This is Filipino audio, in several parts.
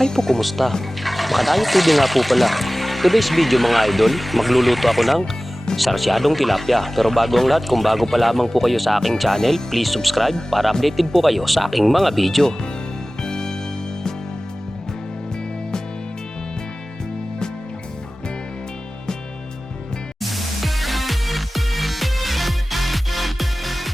Hi po, kumusta? Makadayo TV nga po pala. Today's video mga idol, magluluto ako ng sarsyadong tilapia. Pero bago ang lahat, kung bago pa lamang po kayo sa aking channel, please subscribe para updated po kayo sa aking mga video.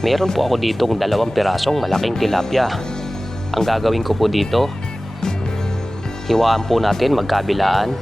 Meron po ako ditong dalawang pirasong malaking tilapia. Ang gagawin ko po dito, hiwaan po natin magkabilaan.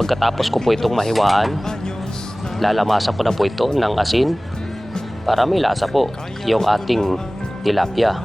Pagkatapos ko po itong mahiwaan, lalamasan ko na po ito ng asin para may lasa po yung ating tilapia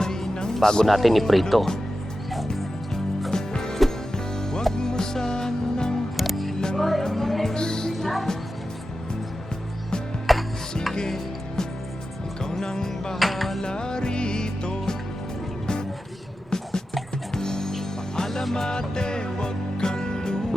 bago natin iprito.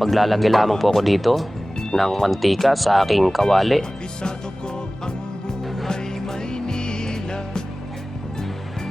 Maglalagay lamang po ako dito ng mantika sa aking kawali.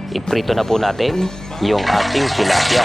Iprito na po natin yung ating tilapia.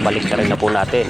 Balik na rin na po natin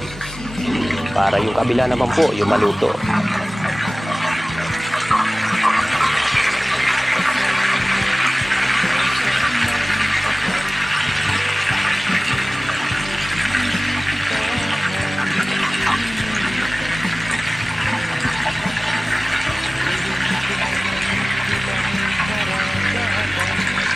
para yung kabila naman po yung maluto.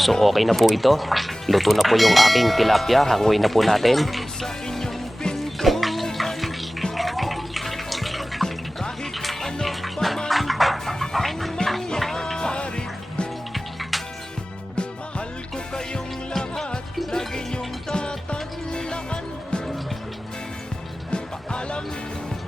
So okay na po ito. Luto na po yung aking tilapia. Hanguin na po natin.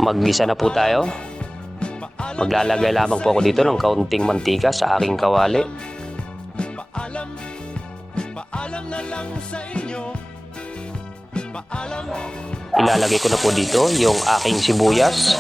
Maggisa na po tayo. Maglalagay lamang po ako dito ng kaunting mantika sa aking kawali. paalam Paalam na lang sa inyo Paalam, Ilalagay ko na po dito yung aking sibuyas.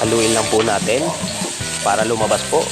Haluin lang po natin para lumabas po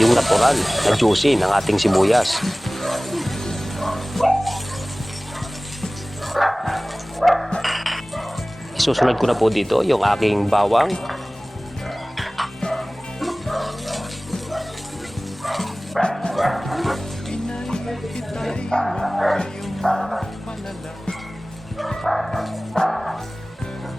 yung natural na juicy ng ating sibuyas. Isusunod ko na po dito yung aking bawang. Ay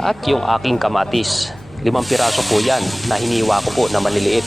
At yung aking kamatis. Limang piraso po yan na hiniwa ko po na maliliit.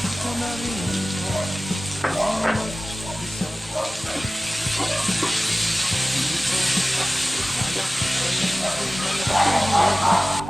Ako'y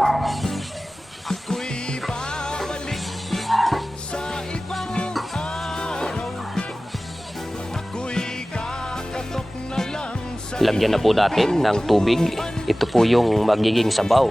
Lagyan na po natin ng tubig. Ito po yung magiging sabaw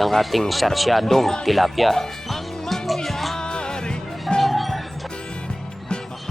ng ating sarsyadong tilapia.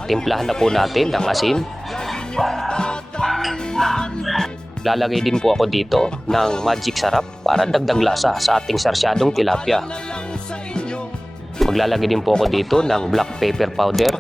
Timplahan na po natin ng asin. Lalagay din po ako dito ng magic sarap para dagdag lasa sa ating sarsyadong tilapia. Maglalagay din po ako dito ng black pepper powder.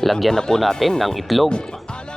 Lagyan na po natin ng itlog.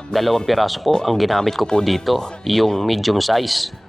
Dalawang piraso po ang ginamit ko po dito, yung medium size.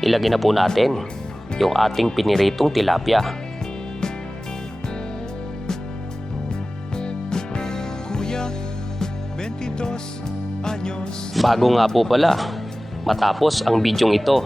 Ilagay na po natin yung ating piniritong tilapia. Kuya, 22 anyos Bago nga po pala, matapos ang bidyong ito,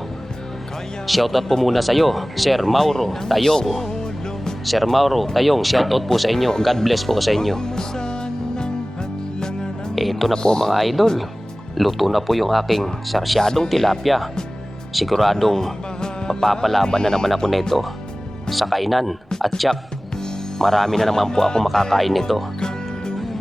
shoutout po muna sa iyo, Sir Mauro Tayong. Sir Mauro Tayong, shoutout po sa inyo. God bless po sa inyo. Ng Ito na po mga idol. Luto na po yung aking sarsyadong tilapia. Siguradong mapapalaban na naman ako nito sa kainan. At tiyak, marami na naman po ako makakain nito.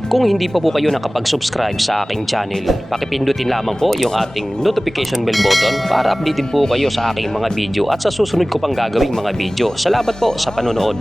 Kung hindi pa po kayo nakapag-subscribe sa aking channel, pakipindutin lamang po yung ating notification bell button para updated po kayo sa aking mga video at sa susunod ko pang gagawing mga video. Salamat po sa panonood.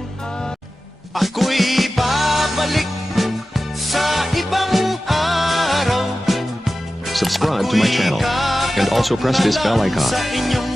Ako'y babalik also press this bell icon.